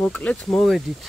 მოკლედ მოვედით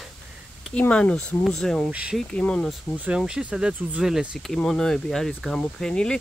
კიმანოს მუზეუმში, კიმონოს მუზეუმში, სადაც უძველესი კიმონოები არის გამოფენილი.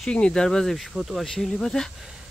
შიგნით დარბაზებში ფოტო არ შეიძლება და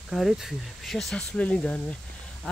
გარეთ შესასვლელიდანვე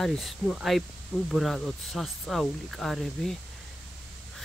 არის, ну, აი უბრალოდ სასწაული კარები.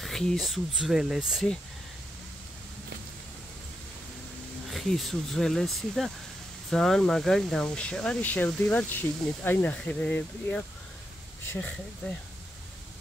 ხის უძველესი. ხის უძველესი და ძალიან მაგარი დამუშავარი შევდივარ შიგნით. აი ნახევრებია. შეხედე.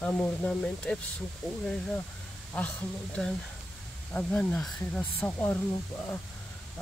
ამ ორნამენტებს უყურე რა ახლოდან აბა ნახე რა საყვარლობა.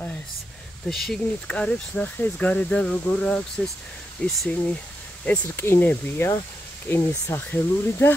აი ეს. და შიგნით კარებს ნახე ეს გარედან როგორ აქვს ეს ისინი. ეს რკინებია რკინის სახელური და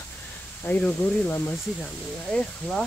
აი როგორი ლამაზი რამეა. ეხლა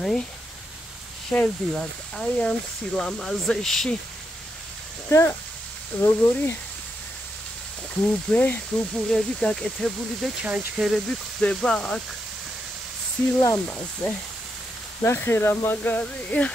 აი შევდივარ აი ამ სილამაზეში. და როგორი გუბე, გუბურები გაკეთებული და ჩანჩქერები ხდება აქ სილამაზე. ნახე რა მაგარია.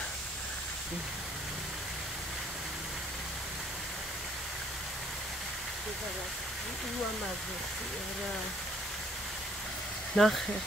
ნახე.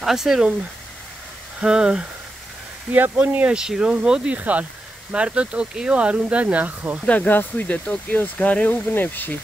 ასე რომ ჰა იაპონიაში რომ მოდიხარ მარტო ტოკიო არ უნდა ნახო და გახვიდე ტოკიოს გარეუბნებში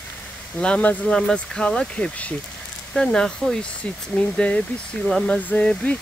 ლამაზ-ლამაზ ქალაქებში და ნახო ის სიწმინდეები, სილამაზეები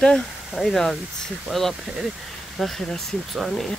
და აი რა ვიცი, ყველაფერი ნახე რა სიმწვანეა.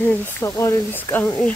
ეს საყვარელი სკამია.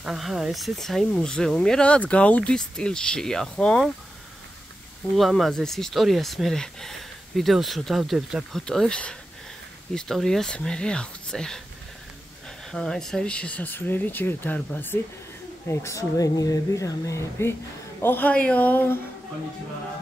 აჰა, ესეც აი მუზეუმია, რაღაც გაუდის სტილშია, ხო? ულამაზეს ისტორიას მე ვიდეოს რო დავდებ და ფოტოებს ისტორიას მე აღწერ. აა ეს არის შესასვლელი ჯერ დარბაზი, ეგ სუვენირები, რამეები. ოჰაიო.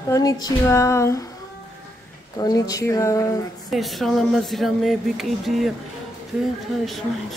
კონიჩივა. კონიჩივა. ეს რა ლამაზი რამეები კიდია. ეს მაინც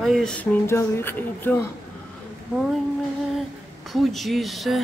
აი ეს მინდა ვიყიდო. ოიმე ფუჯიზე.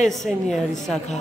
ესენი არის აქა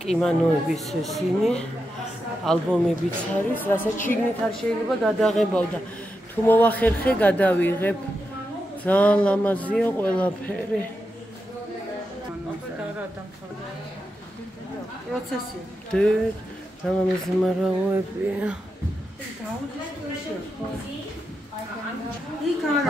კიმანოების ესინი ალბომებიც არის რასაც შიგნით არ შეიძლება გადაღებავ და თუ მოვახერხე გადავიღებ. ძალიან ლამაზია ყველაფერი. პროცესი დე ლამაზი მარაოებია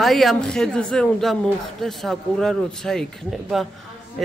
აი ამ ხედზე უნდა მოხდე საკურა როცა იქნება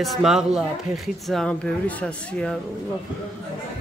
ეს მაღლა ფეხით ძალიან ბევრი სასიარულო.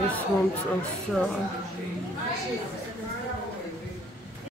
ეს მომწონს